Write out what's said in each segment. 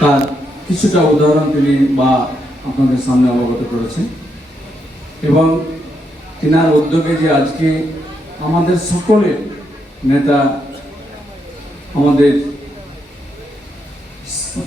তার কিছুটা উদাহরণ তিনি বা আপনাদের সামনে অবগত করেছেন। এবং তিনার উদ্যোগে যে আজকে আমাদের সকলের নেতা আমাদের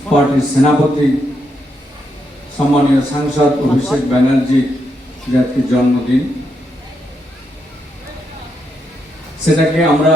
পার্টির সেনাপতি, সম্মানীয় সাংসদ অভিষেক ব্যানার্জি, যে আজকে জন্মদিন, সেটাকে আমরা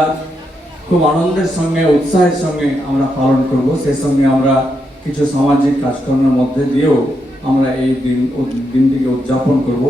খুব আনন্দের সঙ্গে, উৎসাহের সঙ্গে আমরা পালন করব। সেই সঙ্গে আমরা কিছু সামাজিক কাজকর্মের মধ্যে দিয়েও আমরা এই দিন দিনটিকে উদযাপন করব।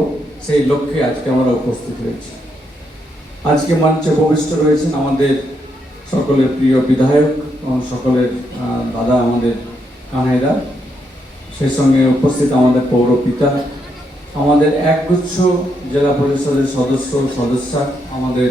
সেই লক্ষ্যে আজকে আমরা উপস্থিত হয়েছি। আজকে মঞ্চে উপবিষ্ট রয়েছেন আমাদের সকলের প্রিয় বিধায়ক এবং সকলের দাদা আমাদের কানাইদা সেই সঙ্গে উপস্থিত আমাদের পৌর পিতা, আমাদের একগুচ্ছ জেলা পরিষদের সদস্য সদস্যা, আমাদের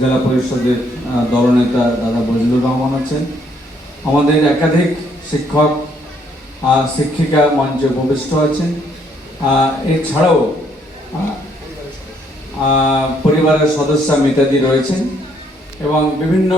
জেলা পরিষদের দলনেতা দাদা বজলুর রহমান আছেন। আমাদের একাধিক শিক্ষক শিক্ষিকা মঞ্চে উপবিষ্ট আছেন। এছাড়াও পরিবারের সদস্য মিতাদি রয়েছেন এবং বিভিন্ন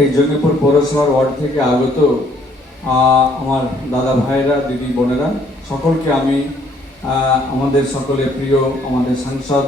এই জঙ্গিপুর পৌরসভার ওয়ার্ড থেকে আগত আমার দাদা ভাইরা দিদি বোনেরা, সকলকে আমি আমাদের সকলে প্রিয়, আমাদের সাংসদ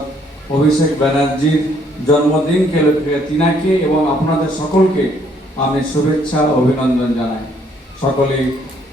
অভিষেক ব্যানার্জির জন্মদিনকে লক্ষ্যে তিনাকে এবং আপনাদের সকলকে আমি শুভেচ্ছা অভিনন্দন জানাই। সকলে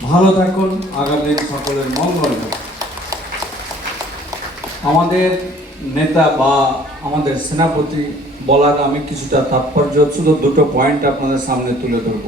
ভালো থাকুন, আগামী দিন সকলের মঙ্গল আমাদের নেতা বা আমাদের সেনাপতি বলার আমি কিছুটা তাৎপর্য, শুধু দুটো পয়েন্ট আপনাদের সামনে তুলে ধরব।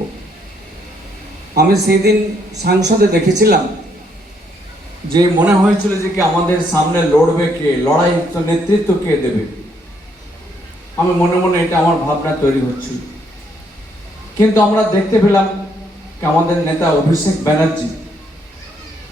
আমি সেই দিন সাংসদে দেখেছিলাম যে মনে হয়েছিল যে কি আমাদের সামনে লড়বে কে লড়াই নেতৃত্ব কে দেবে। আমি মনে মনে এটা আমার ভাবনা তৈরি হচ্ছিল। কিন্তু আমরা দেখতে পেলাম আমাদের নেতা অভিষেক ব্যানার্জি,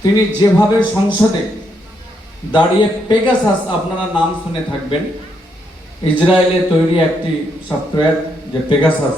তিনি যেভাবে সংসদে দাঁড়িয়ে পেগাসাস আপনারা নাম শুনে থাকবেন, ইসরায়েলে তৈরি একটি সফটওয়্যার যে পেগাসাস,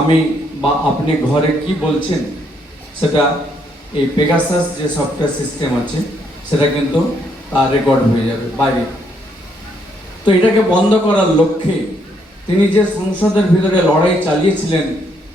আমি বা আপনি ঘরে কি বলছেন, সেটা এই পেগাসাস যে সফটওয়্যার সিস্টেম আছে, সেটা কিন্তু তার রেকর্ড হয়ে যাবে বাইরে। তো এটাকে বন্ধ করার লক্ষ্যে তিনি যে সংসদের ভিতরে লড়াই চালিয়েছিলেন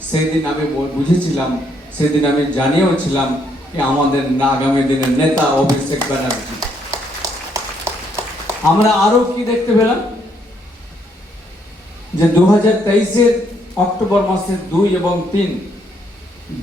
সেই দিন আমি বুঝেছিলাম, সেদিন আমি জানিয়েও ছিলাম যে আমাদের আগামী দিনের নেতা অভিষেক ব্যানার্জি। আমরা আরও কি দেখতে পেলাম? যে দু হাজার অক্টোবর মাসের দুই এবং তিন,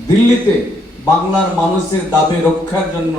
দিল্লিতে বাংলার মানুষের দাবি রক্ষার জন্য,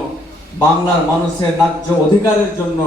বাংলার মানুষের ন্যায্য অধিকারের জন্য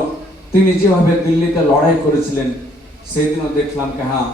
তিনি যেভাবে দিল্লিতে লড়াই করেছিলেন সেই দিনও দেখলাম যে হ্যাঁ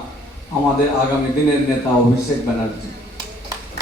আমাদের আগামী দিনের নেতা অভিষেক ব্যানার্জি।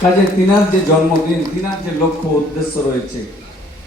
কাজে তিনার যে জন্মদিন, তিনার যে লক্ষ্য উদ্দেশ্য রয়েছে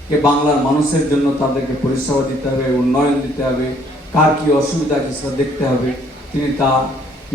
যে বাংলার মানুষের জন্য তাদেরকে পরিষেবা দিতে হবে, উন্নয়ন দিতে হবে, কার কি অসুবিধা আছে সেটা দেখতে হবে, তিনি তা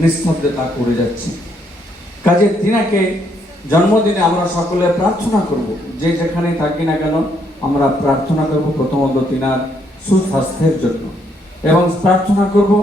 নিঃশব্দে তা করে যাচ্ছেন। কাজে তিনাকে জন্মদিনে আমরা সকলে প্রার্থনা করব, যে যেখানে থাকি না কেন আমরা প্রার্থনা করব প্রথমত তিনার সুস্বাস্থ্যের জন্য। এবং প্রার্থনা করব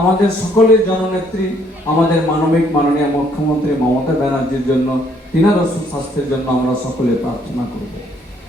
আমাদের সকলের জননেত্রী, আমাদের মানবিক মাননীয় মুখ্যমন্ত্রী মমতা ব্যানার্জির জন্য তিনারও সুস্বাস্থ্যের জন্য আমরা সকলে প্রার্থনা করব।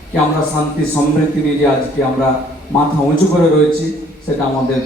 কি আমরা শান্তি, সমৃদ্ধি নিয়ে যে আজকে আমরা মাথা উঁচু করে রয়েছি, সেটা আমাদের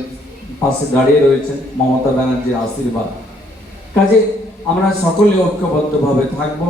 পাশে দাঁড়িয়ে রয়েছে মমতা ব্যানার্জির আশীর্বাদ। কাজে আমরা সকলে ঐক্যবদ্ধভাবে থাকব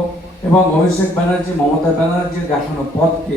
এবং অভিষেক ব্যানার্জি, মমতা ব্যানার্জির দেখানো পথকে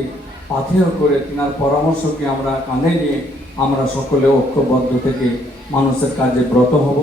পাথেয় করে তিনার পরামর্শকে আমরা কাঁধে নিয়ে আমরা সকলে ঐক্যবদ্ধ থেকে মানুষের কাজে ব্রত হব।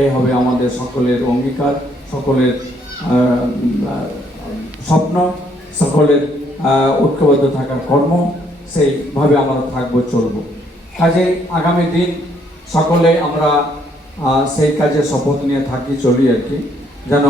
এই হবে আমাদের সকলের অঙ্গীকার, সকলের স্বপ্ন, সকলের ঐক্যবদ্ধ থাকার কর্ম, সেইভাবে আমরা থাকব, চলবো। কাজে আগামী দিন সকলে আমরা সেই কাজে শপথ নিয়ে থাকি, চলি আর কি। যেন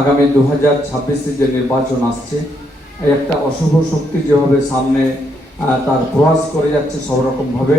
আগামী দু হাজার যে নির্বাচন আসছে, একটা অশুভ শক্তি যেভাবে সামনে তার প্রয়াস করে যাচ্ছে সব রকমভাবে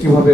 কীভাবে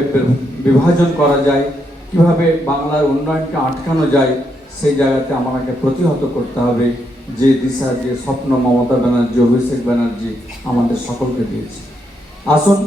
বিভাজন করা যায়, কীভাবে বাংলার উন্নয়নকে আটকানো যায়, সেই জায়গাতে আমাকে প্রতিহত করতে হবে, যে দিশা, যে স্বপ্ন মমতা ব্যানার্জি, অভিষেক ব্যানার্জি আমাদের সকলকে দিয়েছে। আসুন,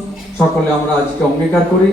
সকলে আমরা আজকে অঙ্গীকার করি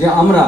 যে আমরা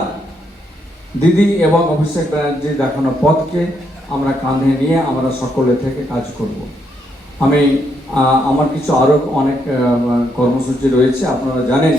দিদি এবং অভিষেক ব্যানার্জি দেখানো পথকে আমরা কাঁধে নিয়ে আমরা সকলে থেকে কাজ করব। আমি আমার কিছু আরও অনেক কর্মসূচি রয়েছে। আপনারা জানেন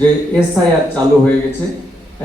যে এসআইআর চালু হয়ে গেছে।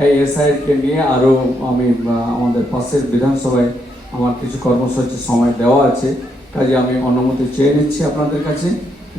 এই এসআইআরকে নিয়ে আরও আমি আমাদের পাশের বিধানসভায় আমার কিছু কর্মসূচি সময় দেওয়া আছে। কাজে আমি অনুমতি চেয়ে নিচ্ছি আপনাদের কাছে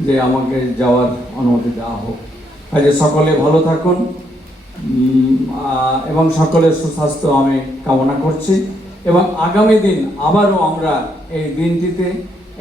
যে আমাকে যাওয়ার অনুমতি দেওয়া হোক। কাজে সকলে ভালো থাকুন। এবং সকলের সুস্বাস্থ্য আমি কামনা করছি। এবং আগামী দিন আবারও আমরা এই দিনটিতে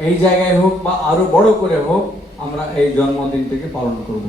এই জায়গায় হোক বা আরও বড় করে হোক আমরা এই জন্মদিনটিকে পালন করব।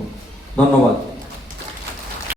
ধন্যবাদ।